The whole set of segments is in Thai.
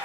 เธ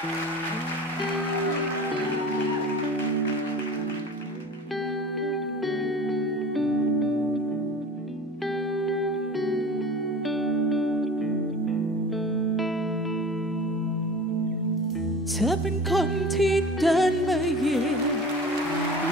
อเป็นคนที่เดินมาเยียบ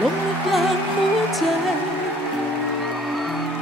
ลงมากลางหัวใจ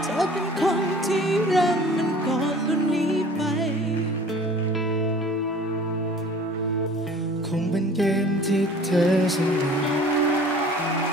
เธอเป็นคนที่รัก คงเป็นเกมที่เธอสนุก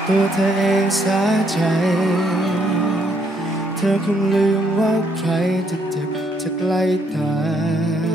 ตัวเธอเองสาใจ เธอคงลืมว่าใครจะเจ็บจะใกล้ตาย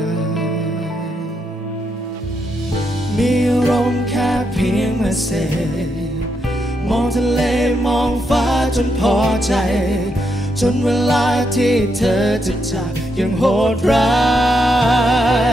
มีอารมแค่เพียงมาเสมองทะเลมองฟ้าจนพอใจ จนเวลาที่เธอจะจากยังโหดร้า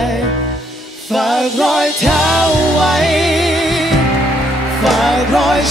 ยฝากรอยเท้า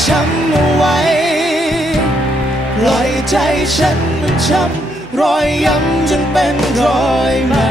ช้ำเอาไว้ปล่อยใจฉันมันช้ำรอยย้ำจนเป็นรอยใหม่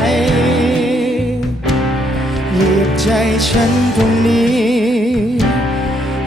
เหยียบใจฉันตรงนี้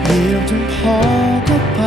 เหยียบจนพอก็ไป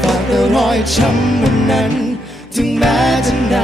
ฝากแต่รอยช้ำมันนั้น ถึงแม้จะน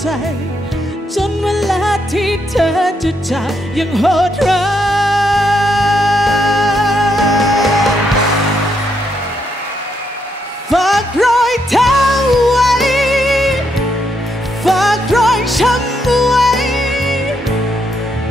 ใจ จนเวลาที่เธอจะจากยังโหดร้ายฝากรอยเท้าไว้ ฝากรอยช้ำเอาไว้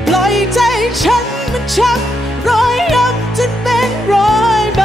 ปล่อยใจฉันมันช้ำรอยย้ำจนเป็นรอยใบ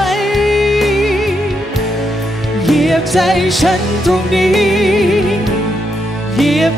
เหยียบใจฉันตรงนี้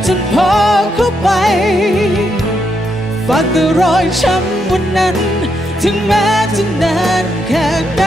จนพอเข้าไปฝากแต่รอยช้ำวันนั้น ถึงแม้จะนานแค่ไหน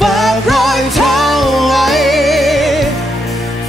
ฝากรอยเท้าไว้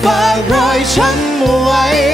ฝากรอยช้ำไว้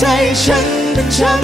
ใจฉันเป็นฉัน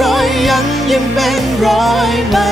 รอยยังยังเป็นรอยใหม่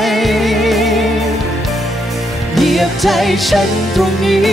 เหยียบใจฉันตรงนี้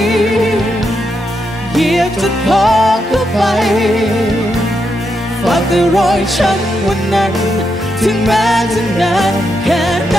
เหยียบจนพอก็ไปฝากแต่รอยฉันวันนั้น ถึงแม้จะนานแค่ไหน